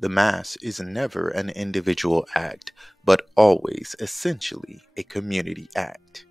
The Mass is never an individual act, but always essentially a community act.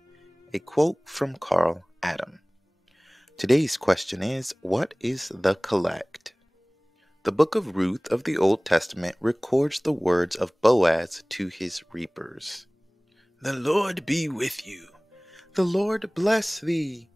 A quote from Karl Adam. Today's question is What is the collect? The book of Ruth of the Old Testament records the words of Boaz to his reapers The Lord be with you. The Lord bless thee.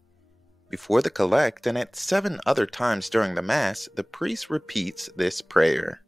Before the collect and at seven other times during the Mass, the priest repeats this prayer.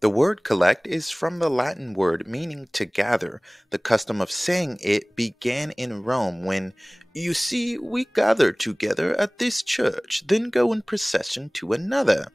The word collect is from the Latin word meaning to gather. The custom of saying it began in Rome when, you see, we gather together at this church, then go in procession to another.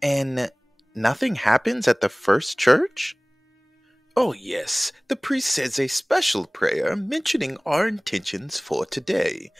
And nothing happens at the first church? Oh, yes, the priest says a special prayer mentioning our intentions for today.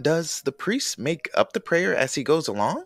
Does the priest make up the prayer as he goes along?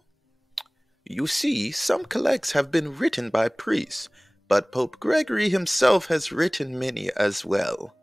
You see, some collects have been written by priests, but Pope Gregory himself has written many as well.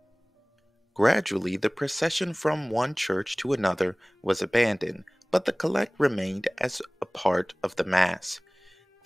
Gradually, the procession from one church to another was abandoned, but the collect remained as a part of the Mass.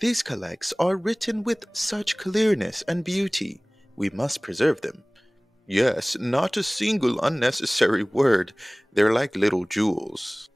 These collects are written with such clearness and beauty, we must preserve them. Yes, not a single unnecessary word. They're like little jewels.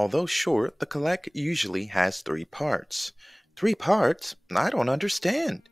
Although short, the collect usually has three parts. Three parts? I don't understand.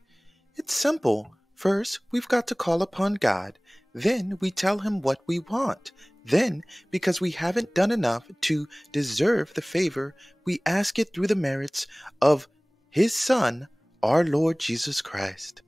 It's simple. First, we've got to call upon God. Then we tell him what we want. Then, because we haven't done enough to deserve the favor, we ask it through the merits of his Son, our Lord Jesus Christ.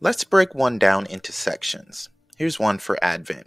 Let's break one down into sections. Here's one for Advent.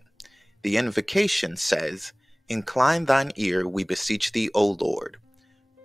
The invocation says, Incline thine ear, we beseech thee, O Lord.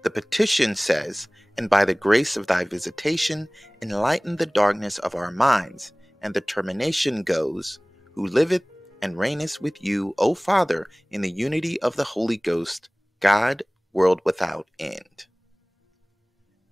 The petition says, And by the grace of thy visitation, enlighten the darkness of our minds. And the termination goes, Who liveth and reigneth with you, O Father, in the unity of the Holy Ghost, God, world without end.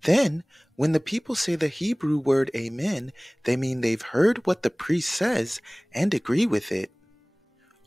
Then, when the people say the Hebrew word Amen, they mean they've heard what the priest says and agree with it.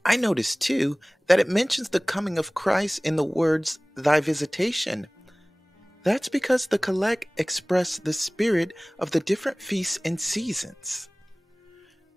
I noticed too that it mentions the coming of Christ in the words, Thy visitation. That's because the collect express the spirit of the different feasts and seasons.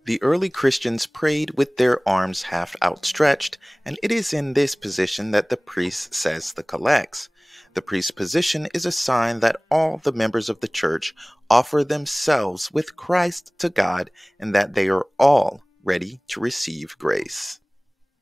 The early Christians prayed with their arms half outstretched, and it is in this position that the priest says the collects. The priest's position is a sign that all the members of the church offer themselves with Christ to God and that they are all ready to receive grace.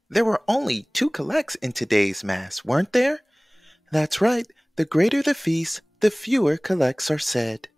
There were only two collects in today's Mass, weren't there? That's right, the greater the feast, the fewer collects are said.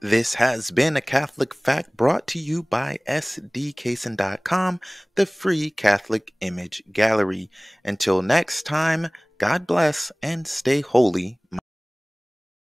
This has been a Catholic Fact brought to you by SDCason.com, the free Catholic Image Gallery. Until next time, God bless and stay holy,